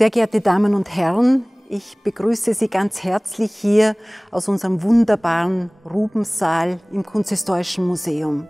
Sehr geehrte Damen und Herren, ich begrüße Sie ganz herzlich hier aus unserem wunderbaren Rubenssaal im Kunsthistorischen Museum.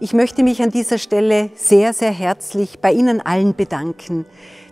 Ich möchte mich an dieser Stelle sehr, sehr herzlich bei Ihnen allen bedanken,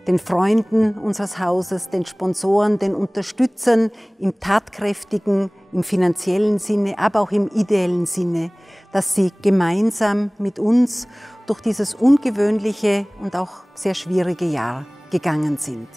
den Freunden unseres Hauses, den Sponsoren, den Unterstützern im tatkräftigen, im finanziellen Sinne, aber auch im ideellen Sinne, dass Sie gemeinsam mit uns durch dieses ungewöhnliche und auch sehr schwierige Jahr gegangen sind.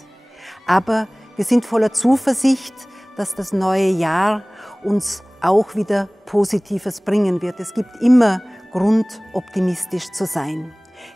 Aber wir sind voller Zuversicht, dass das neue Jahr uns auch wieder Positives bringen wird. Es gibt immer Grund, optimistisch zu sein.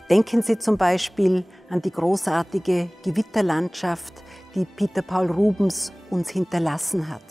Denken Sie zum Beispiel an die großartige Gewitterlandschaft, die Peter Paul Rubens uns hinterlassen hat.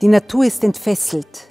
Die Natur ist entfesselt.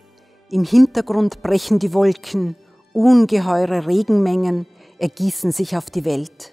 Im Hintergrund brechen die Wolken, ungeheure Regenmengen ergießen sich auf die Welt.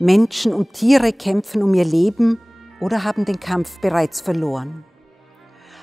Menschen und Tiere kämpfen um ihr Leben oder haben den Kampf bereits verloren.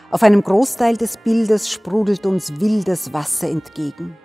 Auf einem Großteil des Bildes sprudelt uns wildes Wasser entgegen.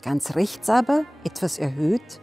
Ganz rechts aber, etwas erhöht,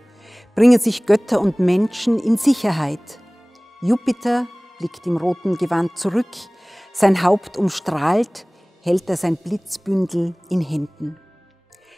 bringen sich Götter und Menschen in Sicherheit. Jupiter blickt im roten Gewand zurück, sein Haupt umstrahlt, hält er sein Blitzbündel in Händen.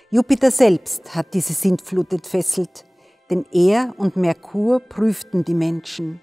Jupiter selbst hat diese Sintflut entfesselt, denn er und Merkur prüften die Menschen.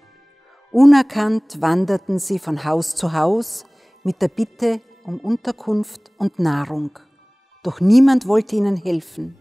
Unerkannt wanderten sie von Haus zu Haus mit der Bitte um Unterkunft und Nahrung. Doch niemand wollte ihnen helfen.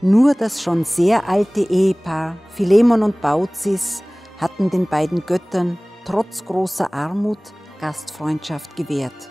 Nur das schon sehr alte Ehepaar Philemon und Baucis hatten den beiden Göttern trotz großer Armut Gastfreundschaft gewährt.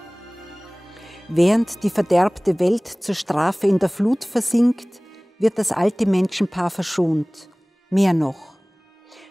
Während die verderbte Welt zur Strafe in der Flut versinkt, wird das alte Menschenpaar verschont. Mehr noch.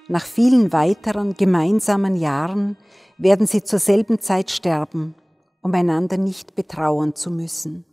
Nach vielen weiteren gemeinsamen Jahren werden sie zur selben Zeit sterben, um einander nicht betrauern zu müssen.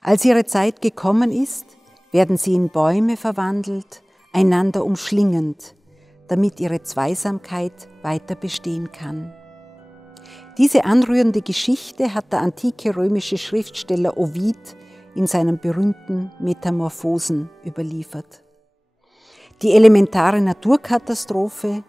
Als ihre Zeit gekommen ist, werden sie in Bäume verwandelt, einander umschlingend, damit ihre Zweisamkeit weiter bestehen kann. Diese anrührende Geschichte hat der antike römische Schriftsteller Ovid in seinen berühmten Metamorphosen überliefert. Die elementare Naturkatastrophe,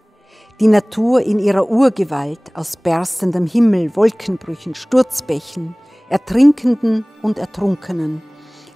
die Natur in ihrer Urgewalt aus berstendem Himmel, Wolkenbrüchen, Sturzbächen, Ertrinkenden und Ertrunkenen,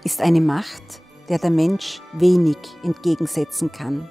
ist eine Macht, der der Mensch wenig entgegensetzen kann.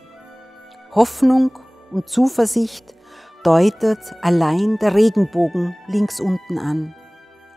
Hoffnung und Zuversicht deutet allein der Regenbogen links unten an.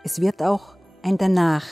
Es wird auch ein Danach,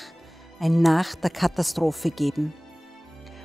ein Nach der Katastrophe geben.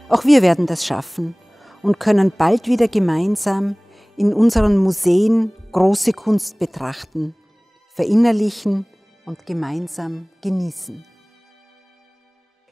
Auch wir werden das schaffen und können bald wieder gemeinsam in unseren Museen große Kunst betrachten, verinnerlichen und gemeinsam genießen.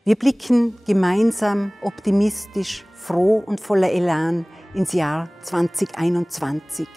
Wir blicken gemeinsam optimistisch, froh und voller Elan ins Jahr 2021.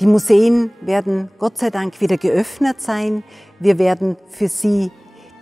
Die Museen werden Gott sei Dank wieder geöffnet sein. Wir werden für Sie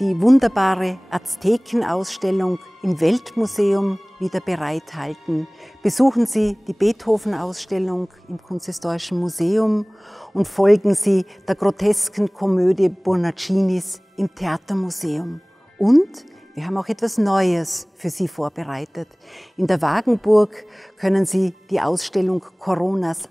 die wunderbare Aztekenausstellung im Weltmuseum wieder bereithalten. Besuchen Sie die Beethoven-Ausstellung im Kunsthistorischen Museum und folgen Sie der grotesken Komödie Bonaccinis im Theatermuseum. Und wir haben auch etwas Neues für Sie vorbereitet. In der Wagenburg können Sie die Ausstellung Coronas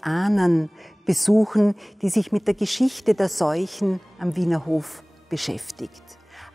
Ahnen besuchen, die sich mit der Geschichte der Seuchen am Wiener Hof beschäftigt.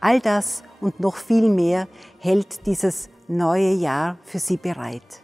All das und noch viel mehr hält dieses neue Jahr für Sie bereit.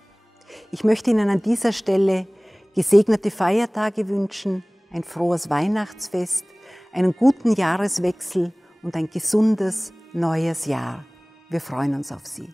Ich möchte Ihnen an dieser Stelle gesegnete Feiertage wünschen, ein frohes Weihnachtsfest, einen guten Jahreswechsel und ein gesundes neues Jahr. Wir freuen uns auf Sie.